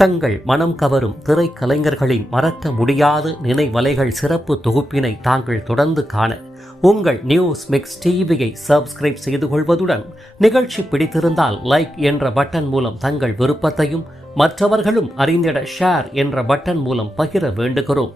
தங்கள் மனம் கவரும் திரைக்கலைஞர்களின் மறக்க முடியாத நினைவலைகள் சிறப்பு தொகுப்பினை தாங்கள் தொடர்ந்து காண உங்கள் நியூஸ் மிக்ஸ் டிவியை சப்ஸ்கிரைப் செய்து கொள்வதுடன் நிகழ்ச்சி பிடித்திருந்தால் லைக் என்ற பட்டன் மூலம் தங்கள் விருப்பத்தையும் மற்றவர்களும் அறிந்திட ஷேர் என்ற பட்டன் மூலம் பகிர வேண்டுகிறோம்.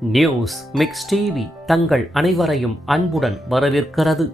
நியூஸ் மிக்ஸ் டிவி தங்கள் அனைவரையும் அன்புடன் வரவேற்கிறது.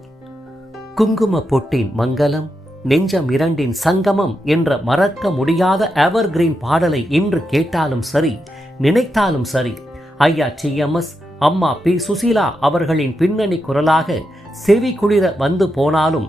குங்கும பொட்டின் மங்கலம் நெஞ்சம் இரண்டின் சங்கமம் என்ற மறக்க முடியாத எவர்கிரீன் பாடலை இன்று கேட்டாலும் சரி நினைத்தாலும் சரி ஐயா டி எம் எஸ் அம்மா பி சுசீலா அவர்களின் பின்னணி குரலாக செவி குளிர வந்து போனாலும்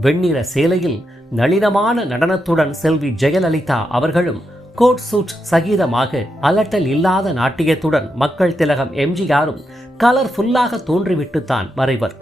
வெண்ணிற சேலையில் நளினமான நடனத்துடன் செல்வி ஜெயலலிதா அவர்களும் கோட் சூட் சகீதமாக அலட்டல் இல்லாத நாட்டியத்துடன் மக்கள் திலகம் எம்ஜிஆரும் கலர்ஃபுல்லாக தோன்றிவிட்டுத்தான் மறைவர்.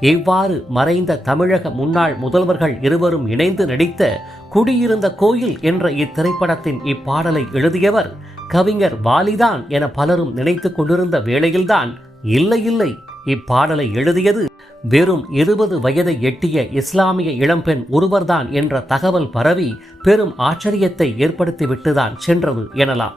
இவ்வாறு மறைந்த தமிழக முன்னாள் முதல்வர்கள் இருவரும் இணைந்து நடித்த குடியிருந்த கோயில் என்ற இத்திரைப்படத்தின் இப்பாடலை எழுதியவர் கவிஞர் வாலிதான் என பலரும் நினைத்துக் கொண்டிருந்த வேளையில்தான் இல்லை இல்லை இப்பாடலை எழுதியது வெறும் இருபது வயதை எட்டிய இஸ்லாமிய இளம்பெண் ஒருவர்தான் என்ற தகவல் பரவி பெரும் ஆச்சரியத்தை ஏற்படுத்திவிட்டுதான் சென்றது எனலாம்.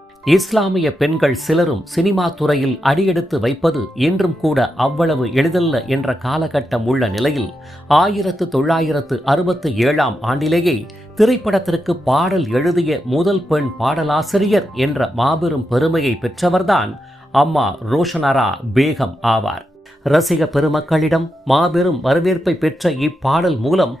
இஸ்லாமிய பெண்கள் சிலரும் சினிமா துறையில் அடியெடுத்து வைப்பது இன்றும் கூட அவ்வளவு எளிதல்ல என்ற காலகட்டம் உள்ள நிலையில் ஆயிரத்து தொள்ளாயிரத்து அறுபத்து ஏழாம் ஆண்டிலேயே திரைப்படத்திற்கு பாடல் எழுதிய முதல் பெண் பாடலாசிரியர் என்ற மாபெரும் பெருமையை பெற்றவர்தான் அம்மா ரோஷனரா பேகம் ஆவார். ரசிக பெருமக்களிடம் மாபெரும் வரவேற்பை பெற்ற இப்பாடல் மூலம்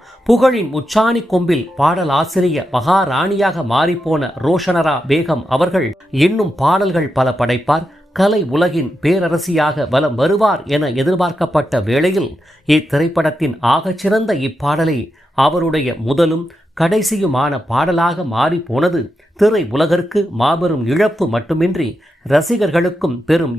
புகழின் உச்சாணி கொம்பில் பாடல் ஆசிரிய மகாராணியாக மாறிப்போன ரோஷனரா பேகம் அவர்கள் இன்னும் பாடல்கள் பல படைப்பார். கலை உலகின் பேரரசியாக வலம் வருவார் என எதிர்பார்க்கப்பட்ட வேளையில் இத்திரைப்படத்தின் ஆகச்சிறந்த இப்பாடலை அவருடைய முதலும் கடைசியுமான பாடலாக மாறி போனது திரை உலகிற்கு மாபெரும் இழப்பு மட்டுமின்றி ரசிகர்களுக்கும் பெரும்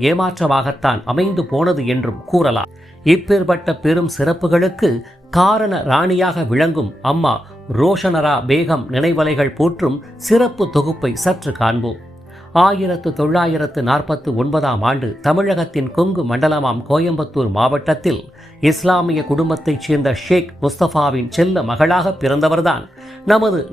ஏமாற்றமாகத்தான் அமைந்து போனது என்றும் கூறலாம். இப்பேற்பட்ட பெரும் சிறப்புகளுக்கு காரண ராணியாக விளங்கும் அம்மா ரோஷனரா பேகம் நினைவலைகள் போற்றும் சிறப்பு தொகுப்பை சற்று காண்போம். ஆயிரத்து தொள்ளாயிரத்து நாற்பத்து ஒன்பதாம் ஆண்டு தமிழகத்தின் கொங்கு மண்டலமாம் கோயம்புத்தூர் மாவட்டத்தில் இஸ்லாமிய குடும்பத்தைச் சேர்ந்த ஷேக் முஸ்தபாவின் செல்ல மகளாக பிறந்தவர்தான். நமது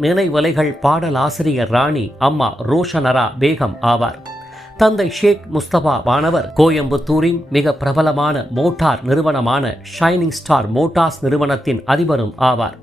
நினைவலைகள் பாடலாசிரியர் ராணி அம்மா ரோஷனரா பேகம் ஆவார். தந்தை ஷேக் முஸ்தபா வானவர் கோயம்புத்தூரின் மிக பிரபலமான மோட்டார் நிறுவனமான ஷைனிங் ஸ்டார் மோட்டார்ஸ் நிறுவனத்தின் அதிபரும் ஆவார்.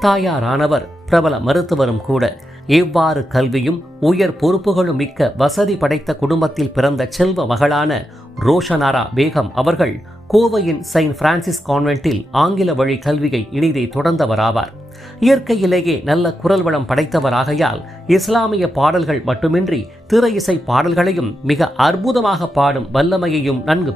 தாயாரானவர் பிரபல மருத்துவரும் கூட. இவ்வாறு கல்வியும் உயர் பொறுப்புகளும் மிக்க வசதி படைத்த குடும்பத்தில் பிறந்த செல்வ மகளான ரோஷனாரா பேகம் அவர்கள் கோவையின் செயின்ட் பிரான்சிஸ் கான்வென்ட்டில் ஆங்கில வழி கல்வியை இனிதை தொடர்ந்தவராவார். இயற்கையிலேயே நல்ல குரல் வளம் படைத்தவராகையால் இஸ்லாமிய பாடல்கள் மட்டுமின்றி திரை இசை பாடல்களையும் மிக அற்புதமாக பாடும் வல்லமையையும் நன்கு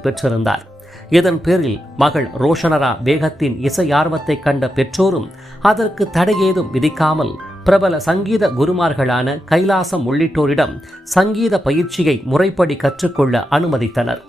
பெற்றிருந்தார். இதன் பேரில் மகள் ரோஷனரா பேகத்தின் இசை ஆர்வத்தை கண்ட பெற்றோரும் அதற்கு தடையேதும் விதிக்காமல் பிரபல சங்கீத குருமார்களான கைலாசம் உள்ளிட்டோரிடம் சங்கீத பயிற்சியை முறைப்படி கற்றுக்கொள்ள அனுமதித்தனர்.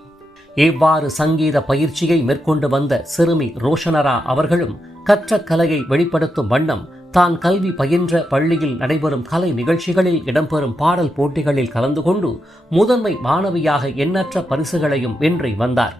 இவ்வாறு சங்கீத பயிற்சியை மேற்கொண்டு வந்த சிறுமி ரோஷனரா அவர்களும் கற்ற கலையை வெளிப்படுத்தும் வண்ணம் தான் கல்வி பயின்ற பள்ளியில் நடைபெறும் கலை நிகழ்ச்சிகளில் இடம்பெறும் பாடல் போட்டிகளில் கலந்து கொண்டு முதன்மை மாணவியாக எண்ணற்ற பரிசுகளையும் வென்றி வந்தார்.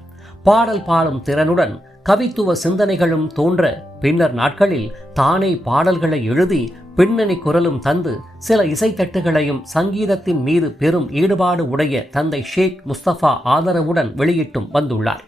பாடல் பாடும் திறனுடன் கவித்துவ சிந்தனைகளும் தோன்ற பின்னர் நாட்களில் தானே பாடல்களை எழுதி பின்னணி குரலும் தந்து சில இசைத்தட்டுகளையும் சங்கீதத்தின் மீது பெரும் ஈடுபாடு உடைய தந்தை ஷேக் முஸ்தபா ஆதரவுடன் வெளியிட்டும் வந்துள்ளார்.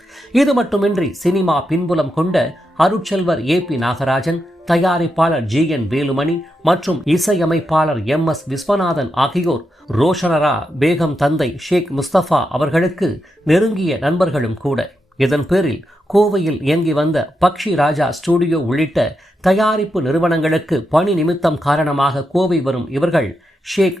இது மட்டுமின்றி சினிமா பின்புலம் கொண்ட அருட்செல்வர் ஏ பி நாகராஜன் தயாரிப்பாளர் ஜி என் வேலுமணி மற்றும் இசையமைப்பாளர் எம் எஸ் விஸ்வநாதன் ஆகியோர் ரோஷனரா பேகம் தந்தை ஷேக் முஸ்தபா அவர்களுக்கு நெருங்கிய நண்பர்களும் கூட. இதன் பேரில் கோவையில் இயங்கி வந்த பக்ஷி ராஜா ஸ்டுடியோ உள்ளிட்ட தயாரிப்பு நிறுவனங்களுக்கு பணி நிமித்தம் காரணமாக கோவை வரும் இவர்கள் ஷேக்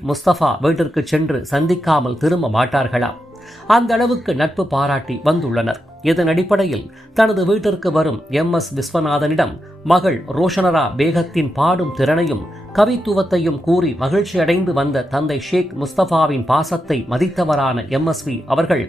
முஸ்தபா வீட்டிற்கு சென்று சந்திக்காமல் திரும்ப மாட்டார்களாம். அந்த அளவுக்கு நட்பு பாராட்டி வந்துள்ளனர். இதன் அடிப்படையில் தனது வீட்டிற்கு வரும் எம் எஸ் விஸ்வநாதனிடம் மகள் ரோஷனரா பேகத்தின் பாடும் திறனையும் கவித்துவத்தையும் கூறி மகிழ்ச்சி அடைந்து வந்த தந்தை ஷேக் முஸ்தபாவின் பாசத்தை மதித்தவரான எம்எஸ்வி அவர்கள்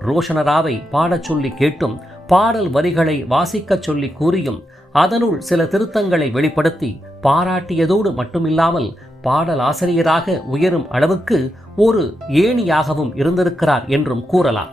ரோஷனராவை பாடச் சொல்லி கேட்டும் பாடல் வரிகளை வாசிக்கச் சொல்லி கூறியும் அதனுள் சில திருத்தங்களை வெளிப்படுத்தி பாராட்டியதோடு மட்டுமில்லாமல் பாடலாசிரியராக உயரும் அளவுக்கு ஒரு ஏணியாகவும் இருந்திருக்கிறார் என்றும் கூறலாம்.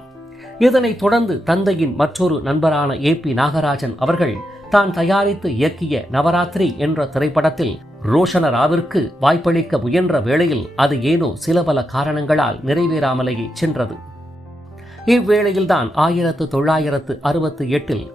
இதனைத் தொடர்ந்து தந்தையின் மற்றொரு நண்பரான ஏ பி நாகராஜன் அவர்கள் தான் தயாரித்து இயக்கிய நவராத்திரி என்ற திரைப்படத்தில் ரோஷனராவிற்கு வாய்ப்பளிக்க முயன்ற வேளையில் அது ஏனோ சில பல காரணங்களால் நிறைவேறாமலேயே சென்றது. இவ்வேளையில்தான் ஆயிரத்து தொள்ளாயிரத்து அறுபத்தி எட்டில்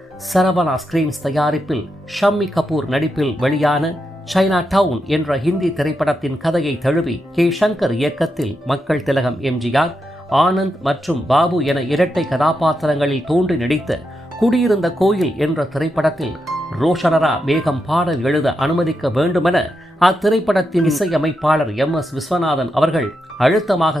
சரவணா ஸ்கிரீன்ஸ் தயாரிப்பில் ஷம்மி கபூர் நடிப்பில் வெளியான சைனா டவுன் என்ற ஹிந்தி திரைப்படத்தின் கதையை தழுவி கே. சங்கர் இயக்கத்தில் மக்கள் திலகம் எம்ஜிஆர் ஆனந்த் மற்றும் பாபு என இரட்டை கதாபாத்திரங்களில் தோன்றி நடித்த குடியிருந்த கோயில் என்ற திரைப்படத்தில் ரோஷனரா பேகம் பாடல் எழுத அனுமதிக்க வேண்டுமென அத்திரைப்படத்தின் இசையமைப்பாளர் எம். எஸ். விஸ்வநாதன் அவர்கள் அழுத்தமாக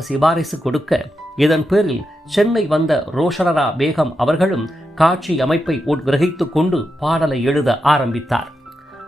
சிபாரிசு கொடுக்க இதன் பேரில் சென்னை வந்த ரோஷனரா பேகம் அவர்களும் காட்சி அமைப்பை உட்கிரகித்துக் கொண்டு பாடலை எழுத ஆரம்பித்தார்.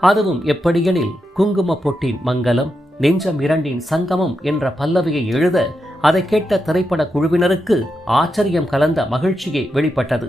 அதுவும் எப்படியெனில் குங்கும பொட்டின் மங்கலம் நெஞ்சம் இரண்டின் சங்கமம் என்ற பல்லவியை எழுத அதை கேட்ட திரைப்பட குழுவினருக்கு ஆச்சரியம் கலந்த மகிழ்ச்சியை வெளிப்பட்டது.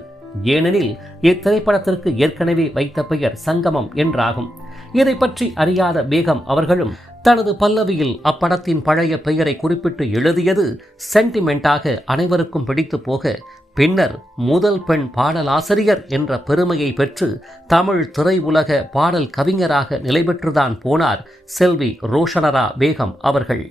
ஏனெனில் இத்திரைப்படத்திற்கு ஏற்கனவே வைத்த பெயர் சங்கமம் என்றாகும். இதை பற்றி அறியாத பேகம் அவர்களும் தனது பல்லவியில் அப்படத்தின் பழைய பெயரை குறிப்பிட்டு எழுதியது சென்டிமெண்டாக அனைவருக்கும் பிடித்து போக பின்னர் முதல் பெண் பாடலாசிரியர் என்ற பெருமையை பெற்று தமிழ் திரையுலக பாடல் கவிஞராக நிலை பெற்றுதான் போனார் செல்வி ரோஷனரா பேகம் அவர்கள்.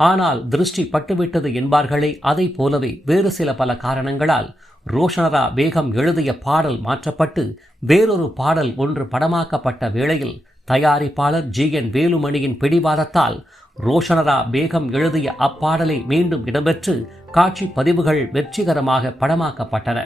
ஆனால் திருஷ்டி பட்டுவிட்டது என்பார்களே அதை போலவே வேறு சில பல காரணங்களால் ரோஷனரா பேகம் எழுதிய பாடல் மாற்றப்பட்டு வேறொரு பாடல் ஒன்று படமாக்கப்பட்ட வேளையில் தயாரிப்பாளர் ஜி என் வேலுமணியின் பிடிவாதத்தால் ரோஷனரா பேகம் எழுதிய அப்பாடலை மீண்டும் இடம்பெற்று காட்சி பதிவுகள் வெற்றிகரமாக படமாக்கப்பட்டன.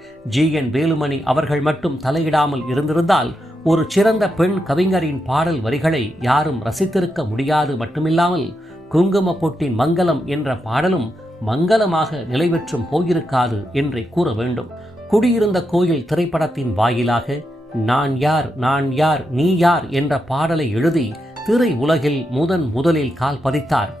ஜி என் வேலுமணி அவர்கள் மட்டும் தலையிடாமல் இருந்திருந்தால் ஒரு சிறந்த பெண் கவிஞரின் பாடல் வரிகளை யாரும் ரசித்திருக்க முடியாது மட்டுமில்லாமல் குங்கும பொட்டின் மங்கலம் என்ற பாடலும் மங்கலமாக நிலைபெற்றும் போயிருக்காது என்றே கூற வேண்டும். குடியிருந்த கோயில் திரைப்படத்தின் வாயிலாக நான் யார் நான் யார் நீ யார் என்ற பாடலை எழுதி திரை உலகில் முதன் முதலில் கால் பதித்தார்.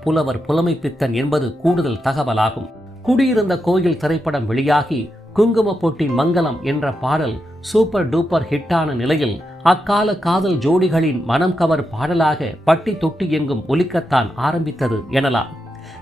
புலவர் புலமைப்பித்தன் என்பது கூடுதல் தகவலாகும். குடியிருந்த கோயில் திரைப்படம் வெளியாகி குங்கும பொட்டின் மங்கலம் என்ற பாடல் சூப்பர் டூப்பர் ஹிட்டான நிலையில் அக்கால காதல் ஜோடிகளின் மனம் கவர் பாடலாக பட்டி தொட்டி எங்கும் ஒலிக்கத்தான் ஆரம்பித்தது எனலாம்.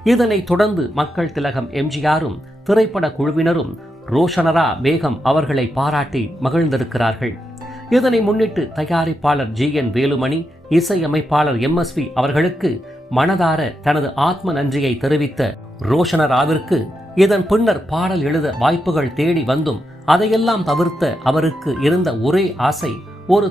இதனைத் தொடர்ந்து மக்கள் திலகம் எம்ஜிஆரும் திரைப்பட குழுவினரும் ரோஷனரா பேகம் அவர்களை பாராட்டி மகிழ்ந்திருக்கிறார்கள். இதனை முன்னிட்டு தயாரிப்பாளர் ஜி என் வேலுமணி இசையமைப்பாளர் எம் எஸ் வி அவர்களுக்கு மனதார தனது ஆத்ம நன்றியை தெரிவித்த ரோஷனராவிற்கு இதன் பின்னர் பாடல் எழுத வாய்ப்புகள் தேடி வந்தும் அதையெல்லாம் தவிர்த்த அவருக்கு இருந்த ஒரே ஆசை ஒரு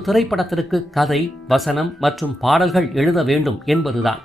திரைப்படத்திற்கு கதை வசனம் மற்றும் பாடல்கள் எழுத வேண்டும் என்பதுதான்.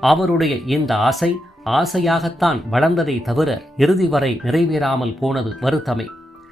அவருடைய இந்த ஆசை ஆசையாகத்தான் வளர்ந்ததை தவிர இறுதி வரை நிறைவேறாமல் போனது வருத்தமே.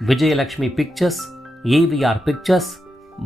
Vijayalakshmi Pictures AVR Pictures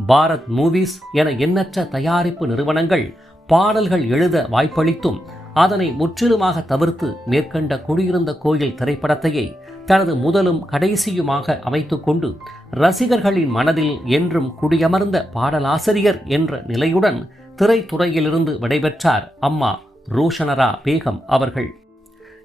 Bharat Movies என எண்ணற்ற தயாரிப்பு நிறுவனங்கள் பாடல்கள் எழுத வாய்ப்பளித்தும் அதனை முற்றிலுமாக தவிர்த்து மேற்கண்ட குடியிருந்த கோயில் திரைப்படத்தையே தனது முதலும் கடைசியுமாக அமைத்துக்கொண்டு ரசிகர்களின் மனதில் என்றும் குடியமர்ந்த பாடலாசிரியர் என்ற நிலையுடன் திரைத்துறையிலிருந்து விடைபெற்றார் அம்மா ரோஷனரா பேகம் அவர்கள்.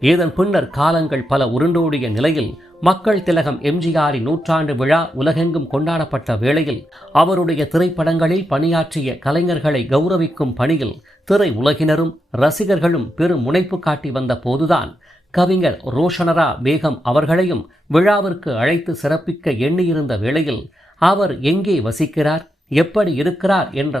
இதன் பின்னர் காலங்கள் பல உருண்டோடிய நிலையில் மக்கள் திலகம் எம்ஜிஆரின் நூற்றாண்டு விழா உலகெங்கும் கொண்டாடப்பட்ட வேளையில் அவருடைய திரைப்படங்களில் பணியாற்றிய கலைஞர்களை கௌரவிக்கும் பணியில் திரை உலகினரும் ரசிகர்களும் பெரும் முனைப்பு காட்டி வந்த போதுதான் கவிஞர் ரோஷனரா பேகம் அவர்களையும் விழாவிற்கு அழைத்து சிறப்பிக்க எண்ணியிருந்த வேளையில் அவர் எங்கே வசிக்கிறார் எப்படி இருக்கிறார் என்ற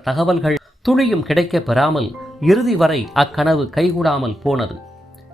தகவல்கள் துளியும் கிடைக்கப் பெறாமல் இறுதி வரை அக்கனவு கைகூடாமல் போனது.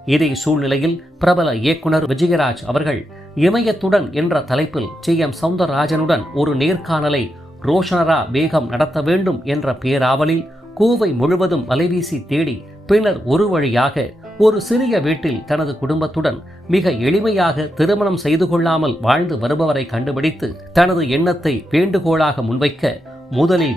இதே சூழ்நிலையில் பிரபல இயக்குனர் விஜயராஜ் அவர்கள் இமயத்துடன் என்ற தலைப்பில் டி எம். சவுந்தரராஜனுடன் ஒரு நேர்காணலை ரோஷனரா வேகம் நடத்த வேண்டும் என்ற பேராவலில் கோவை முழுவதும் அலைவீசி தேடி பின்னர் ஒரு வழியாக ஒரு சிறிய வீட்டில் தனது குடும்பத்துடன் மிக எளிமையாக திருமணம் செய்து கொள்ளாமல் வாழ்ந்து வருபவரை கண்டுபிடித்து தனது எண்ணத்தை வேண்டுகோளாக முன்வைக்க முதலில்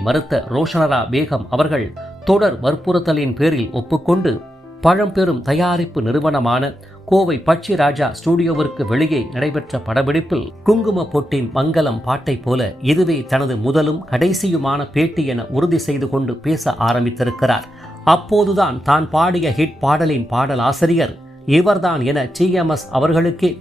மறுத்த ரோஷனரா பேகம் அவர்கள் தொடர் வற்புறுத்தலின் பேரில் ஒப்புக்கொண்டு பழம்பெரும் தயாரிப்பு நிறுவனமான கோவை பட்சி ராஜா ஸ்டுடியோவிற்கு வெளியே நடைபெற்ற படப்பிடிப்பில் குங்கும பொட்டின் மங்களம் பாட்டை போல இதுவே தனது முதலும் கடைசியுமான பேட்டி என உறுதி செய்து கொண்டு பேச ஆரம்பித்திருக்கிறார். அப்போதுதான் தான் பாடிய ஹிட் பாடலின் பாடல் ஆசிரியர் இவர்தான் என டிஎம்எஸ் அவர்களுக்கே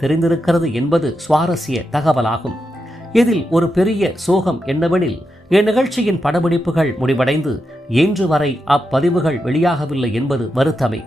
தெரிந்திருக்கிறது என்பது சுவாரஸ்ய தகவலாகும். இதில் ஒரு பெரிய சோகம் என்னவெனில் இந்நிகழ்ச்சியின் படப்பிடிப்புகள் முடிவடைந்து இன்று வரை அப்பதிவுகள் வெளியாகவில்லை என்பது வருத்தமே.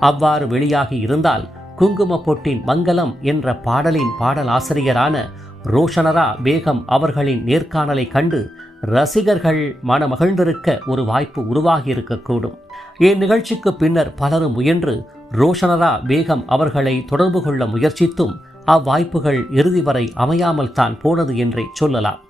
அவ்வாறு வெளியாகி இருந்தால் குங்கும பொட்டின் மங்கலம் என்ற பாடலின் பாடலாசிரியரான ரோஷனரா பேகம் அவர்களின் நேர்காணலை கண்டு ரசிகர்கள் மனமகிழ்ந்திருக்க ஒரு வாய்ப்பு உருவாகி இருக்கக்கூடும் இந்நிகழ்ச்சிக்கு பின்னர் பலரும் முயன்று ரோஷனரா பேகம் அவர்களை தொடர்பு கொள்ள முயற்சித்தும் அவ்வாய்ப்புகள் இறுதி வரை அமையாமல் தான் போனது என்றே சொல்லலாம்.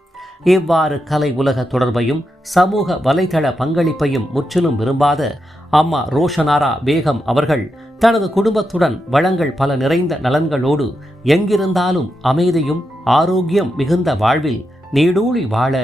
இவ்வாறு கலை உலக தொடர்பையும் சமூக வலைதள பங்களிப்பையும் முற்றிலும் விரும்பாத அம்மா ரோஷனாரா பேகம் அவர்கள் தனது குடும்பத்துடன் வளங்கள் பல நிறைந்த நலன்களோடு எங்கிருந்தாலும் அமைதியும் ஆரோக்கியம் மிகுந்த வாழ்வில் நீடூழி வாழ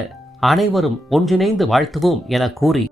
அனைவரும் ஒன்றிணைந்து வாழ்த்துவோம் என கூறி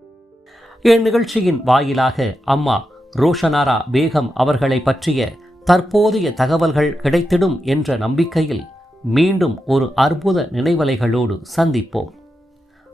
இந்நிகழ்ச்சியின் வாயிலாக அம்மா ரோஷனாரா பேகம் அவர்களை பற்றிய தற்போதைய தகவல்கள் கிடைத்திடும் என்ற நம்பிக்கையில் மீண்டும் ஒரு அற்புத நினைவலைகளோடு சந்திப்போம்.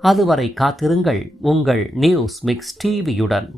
அதுவரை காத்திருங்கள் உங்கள் நியூஸ் மிக்ஸ் டிவியுடன்.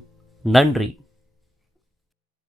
நன்றி.